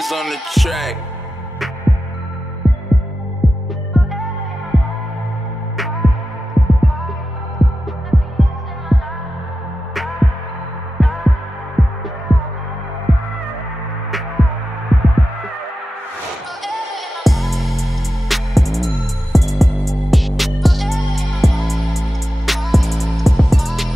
Biz on the track.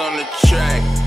On the track.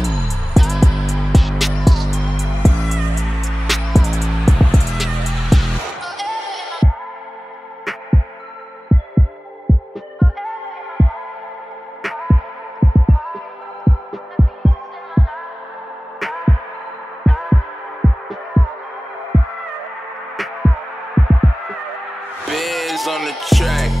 Biz on the track.